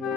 Tin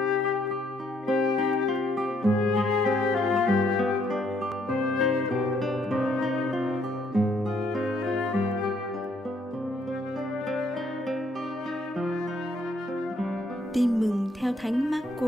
mừng theo Thánh Marco.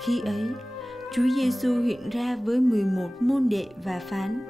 Khi ấy, Chúa Giêsu hiện ra với 11 môn đệ và phán: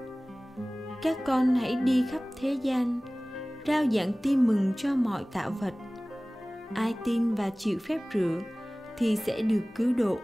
Các con hãy đi khắp thế gian, rao giảng tin mừng cho mọi tạo vật. Ai tin và chịu phép rửa thì sẽ được cứu độ.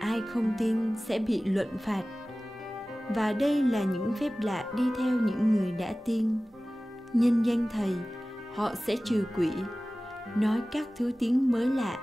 Ai không tin sẽ bị luận phạt. Và đây là những phép lạ đi theo những người đã tin. Nhân danh Thầy, họ sẽ trừ quỷ, nói các thứ tiếng mới lạ.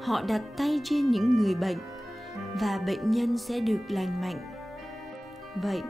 Họ đặt tay trên những người bệnh và bệnh nhân sẽ được lành mạnh. Vậy,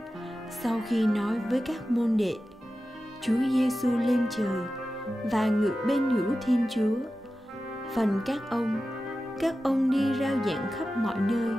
sau khi nói với các môn đệ, Chúa Giêsu lên trời và ngự bên hữu Thiên Chúa. Phần các ông, các ông đi rao giảng khắp mọi nơi.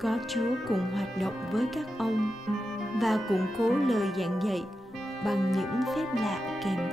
Có Chúa cùng hoạt động với các ông và củng cố lời giảng dạy bằng những phép lạ kèm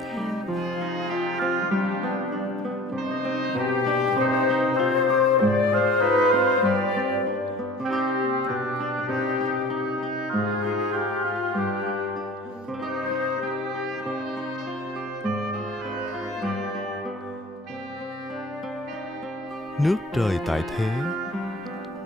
nước trời tại thế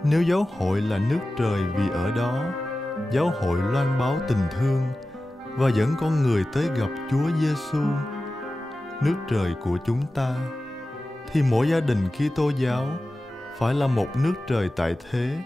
nếu giáo hội là nước trời vì ở đó giáo hội loan báo tình thương và dẫn con người tới gặp Chúa Giêsu, nước trời của chúng ta, thì mỗi gia đình Kitô giáo phải là một nước trời tại thế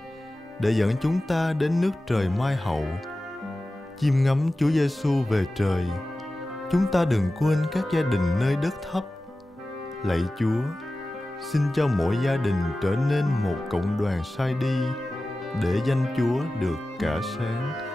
để dẫn chúng ta đến nước trời mai hậu. Chiêm ngắm Chúa Giêsu về trời, chúng ta đừng quên các gia đình nơi đất thấp. Lạy Chúa, xin cho mỗi gia đình trở nên một cộng đoàn sai đi, để danh Chúa được cả sáng.